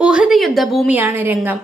ഉഹദ് യുദ്ധഭൂമിയാണ് രംഗം.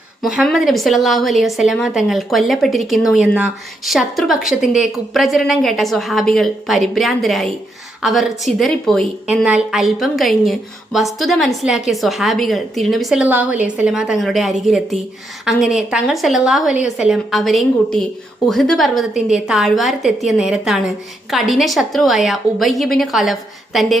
മുഹമ്മദ് നബി സല്ലല്ലാഹു അലൈഹി വസ്ലമ തങ്ങൾ കൊല്ലപ്പെട്ടിരിക്കുന്നു എന്ന ശത്രുപക്ഷത്തിന്റെ കുപ്രചരണം കേട്ട സ്വഹാബികൾ പരിഭ്രാന്തരായി. അവർ ചിതറിപ്പോയി. എന്നാൽ അല്പം കഴിഞ്ഞ് വസ്തുത മനസ്സിലാക്കിയ സ്വഹാബികൾ തിരുനബി സല്ലാഹു അലൈഹി വസ്ലമ തങ്ങളുടെ അരികിലെത്തി. അങ്ങനെ തങ്ങൾ സല്ലാഹു അലൈഹി വസ്ലം അവരെയും കൂട്ടി ഉഹദ് പർവതത്തിന്റെ താഴ്വാരത്തെത്തിയ നേരത്താണ് കഠിന ശത്രുവായ ഉബയ്യബിന് ഖലഫ് തന്റെ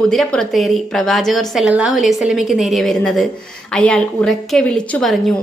കുതിരപ്പുറത്തേറി പ്രവാചകർ സല്ലാഹു അലൈഹി വസ്ലമയ്ക്ക് നേരെ വരുന്നത്. അയാൾ ഉറക്കെ വിളിച്ചു പറഞ്ഞു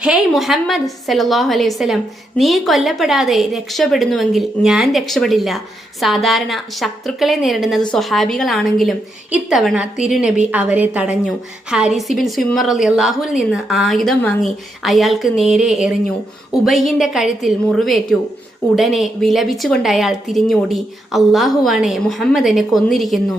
ഹേയ് മുഹമ്മദ് സല്ലല്ലാഹു അലൈഹി വസ്ലം നീ കൊല്ലപ്പെടാതെ രക്ഷപ്പെടുന്നുവെങ്കിൽ ഞാൻ രക്ഷപ്പെടില്ല. സാധാരണ ശത്രുക്കളെ നേരിടുന്നത് സ്വഹാബികളാണെങ്കിലും ഇത്തവണ തിരുനബി അവരെ തടഞ്ഞു. ഹാരിസി ബിൻ സ്വിമ്മർ അലി അള്ളാഹുവിൽ നിന്ന് ആയുധം വാങ്ങി അയാൾക്ക് നേരെ എറിഞ്ഞു. ഉബയ്യന്റെ കഴുത്തിൽ മുറിവേറ്റു. ഉടനെ വിലപിച്ചുകൊണ്ട് അയാൾ തിരിഞ്ഞോടി. അള്ളാഹുവാണെ മുഹമ്മദിനെ കൊന്നിരിക്കുന്നു.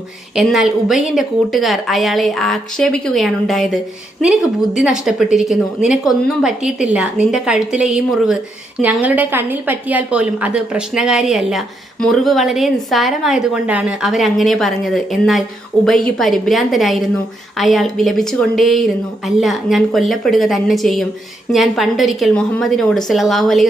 എന്നാൽ ഉബയ്യന്റെ കൂട്ടുകാർ അയാളെ ആക്ഷേപിക്കുകയാണ് ഉണ്ടായത്. നിനക്ക് ബുദ്ധി നഷ്ടപ്പെട്ടിരിക്കുന്നു. നിനക്കൊന്നും പറ്റിയിട്ടില്ല. നിന്റെ കഴുത്തിലെ ഈ മുറിവ് ഞങ്ങളുടെ കണ്ണിൽ പറ്റിയാൽ പോലും അത് പ്രശ്നകാരിയല്ല. മുറിവ് വളരെ നിസ്സാരമായതുകൊണ്ടാണ് അവരങ്ങനെ പറഞ്ഞത്. എന്നാൽ ഉബയ്യ് പരിഭ്രാന്തനായിരുന്നു. അയാൾ വിലപിച്ചുകൊണ്ടേയിരുന്നു. അല്ല ഞാൻ കൊല്ലപ്പെടുക തന്നെ ചെയ്യും. ഞാൻ പണ്ടൊരിക്കൽ മുഹമ്മദിനോട് സല്ലല്ലാഹു അലൈഹി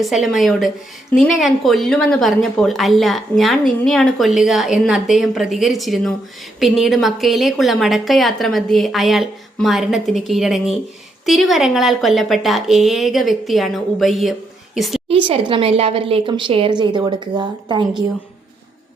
വസ്ലമയോട് നിന്നെ ഞാൻ കൊല്ലുമെന്ന് പറഞ്ഞപ്പോൾ അല്ല ഞാൻ നിന്നെയാണ് കൊല്ലുക എന്ന് അദ്ദേഹം പ്രതികരിച്ചിരുന്നു. പിന്നീട് മക്കയിലേക്കുള്ള മടക്കയാത്ര മധ്യേ അയാൾ മരണത്തിന് കീഴടങ്ങി. തിരുകരങ്ങളാൽ കൊല്ലപ്പെട്ട ഏക വ്യക്തിയാണ് ഉബയ്യ്. ഈ ചരിത്രം എല്ലാവരിലേക്കും ഷെയർ ചെയ്തു കൊടുക്കുക. താങ്ക്